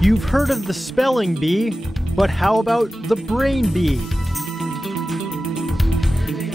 You've heard of the spelling bee, but how about the brain bee?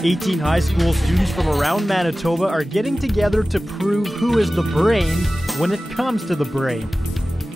18 high school students from around Manitoba are getting together to prove who is the brain when it comes to the brain.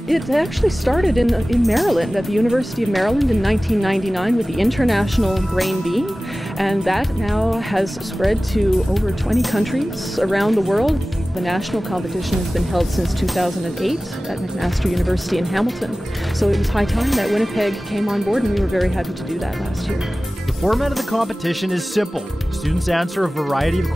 It actually started in, in Maryland, at the University of Maryland in 1999 with the International Brain Bee, and that now has spread to over 20 countries around the world. The national competition has been held since 2008 at McMaster University in Hamilton. So it was high time that Winnipeg came on board, and we were very happy to do that last year. The format of the competition is simple. Students answer a variety of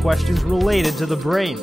questions related to the brain.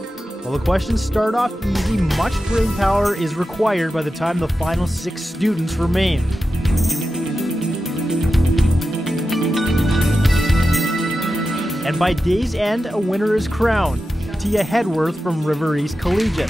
While the questions start off easy, much brain power is required by the time the final six students remain. And by day's end, a winner is crowned. Tia Hedworth from River East Collegiate.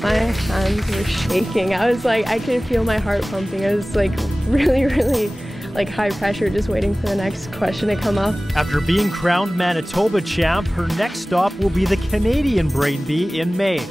My hands were shaking. I was like, I could feel my heart pumping. I was like really, really like high pressure just waiting for the next question to come up. After being crowned Manitoba champ, her next stop will be the Canadian Brain Bee in May,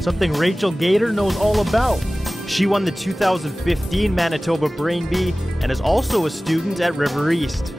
something Rachel Gator knows all about. She won the 2015 Manitoba Brain Bee and is also a student at River East.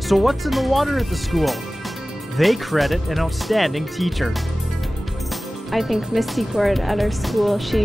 So, what's in the water at the school? They credit an outstanding teacher. I think Miss Secord at our school, she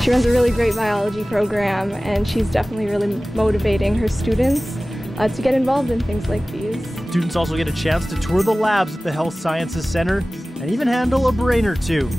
she runs a really great biology program and she's definitely really motivating her students uh, to get involved in things like these. Students also get a chance to tour the labs at the Health Sciences Center and even handle a brain or two.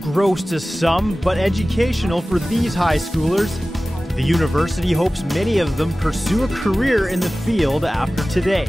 Gross to some, but educational for these high schoolers. The university hopes many of them pursue a career in the field after today.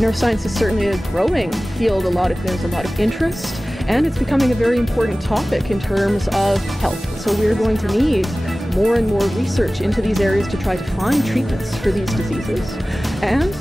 Neuroscience is certainly a growing field. A lot of there's a lot of interest and it's becoming a very important topic in terms of health. So we're going to need more and more research into these areas to try to find treatments for these diseases. And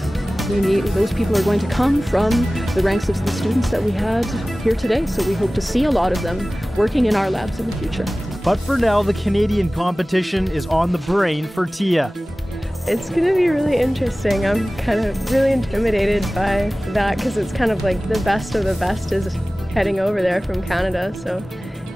we need those people are going to come from the ranks of the students that we had here today. So we hope to see a lot of them working in our labs in the future. But for now, the Canadian competition is on the brain for Tia. It's going to be really interesting. I'm kind of really intimidated by that because it's kind of like the best of the best is heading over there from Canada. So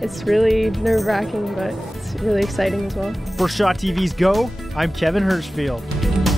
it's really nerve wracking, but it's really exciting as well. For Shaw TV's Go, I'm Kevin Hirschfield.